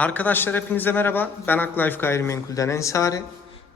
Arkadaşlar hepinize merhaba. Ben Aklife Gayrimenkul'den Ensari.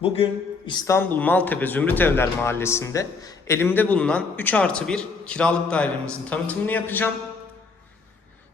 Bugün İstanbul Maltepe Zümrüt Evler Mahallesi'nde elimde bulunan 3 artı 1 kiralık dairemizin tanıtımını yapacağım.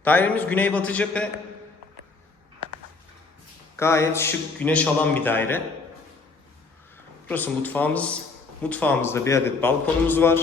Dairemiz güneybatı cephe. Gayet şık, güneş alan bir daire. Burası mutfağımız. Mutfağımızda bir adet balkonumuz var.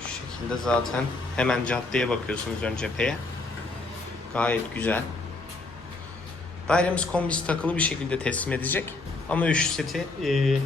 Şu şekilde zaten hemen caddeye bakıyorsunuz ön cepheye. Gayet güzel. Dairemiz kombisi takılı bir şekilde teslim edecek. Ama üç seti e,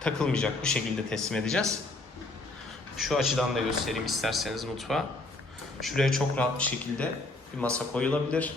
takılmayacak bu şekilde teslim edeceğiz. Şu açıdan da göstereyim isterseniz mutfağı. Şuraya çok rahat bir şekilde bir masa koyulabilir.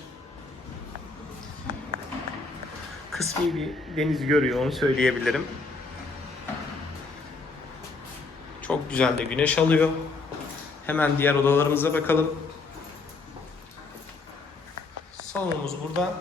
Kısmi bir deniz görüyor onu söyleyebilirim. Çok güzel de güneş alıyor. Hemen diğer odalarımıza bakalım. Salonumuz burada.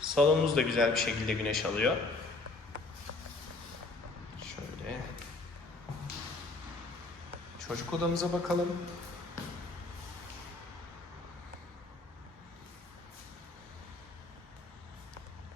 Salonumuz da güzel bir şekilde güneş alıyor. Şöyle. Çocuk odamıza bakalım.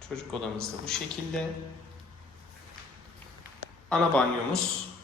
Çocuk odamız da bu şekilde. Ana banyomuz.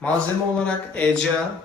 Malzeme olarak ECA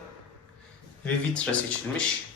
ve vitra seçilmiş.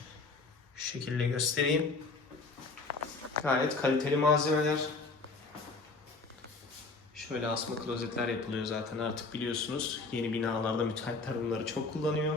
Şu şekilde göstereyim. Gayet kaliteli malzemeler. Şöyle asma klozetler yapılıyor zaten artık biliyorsunuz. Yeni binalarda müteahhitler bunları çok kullanıyor.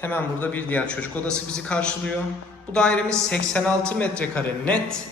Hemen burada bir diğer çocuk odası bizi karşılıyor. Bu dairemiz 86 metrekare net,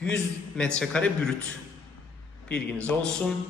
100 metrekare brüt. Bilginiz olsun.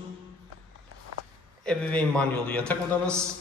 Ebeveyn banyolu yatak odamız.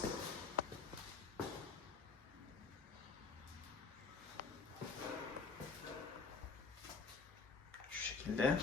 Şu şekilde.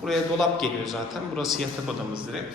Buraya dolap geliyor zaten. Burası yatak odamız direkt.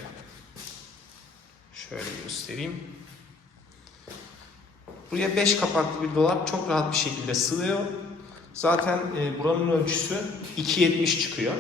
Şöyle göstereyim. Buraya 5 kapaklı bir dolap çok rahat bir şekilde sığıyor. Zaten e, buranın ölçüsü 2.70 çıkıyor.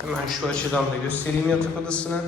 Hemen şu açıdan da göstereyim yatak odasını.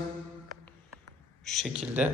Şu şekilde.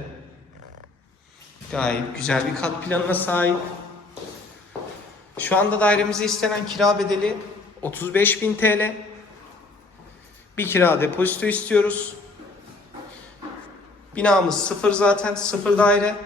Gayet güzel bir kat planına sahip. Şu anda dairemize istenen kira bedeli 35.000 TL. Bir kira depozito istiyoruz. Binamız sıfır zaten, sıfır daire.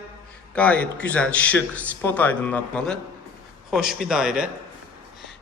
Gayet güzel, şık, spot aydınlatmalı, hoş bir daire.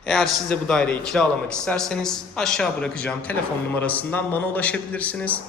Eğer siz de bu daireyi kiralamak isterseniz aşağı bırakacağım telefon numarasından bana ulaşabilirsiniz.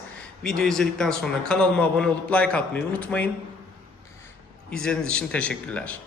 Video izledikten sonra kanalıma abone olup like atmayı unutmayın. İzlediğiniz için teşekkürler.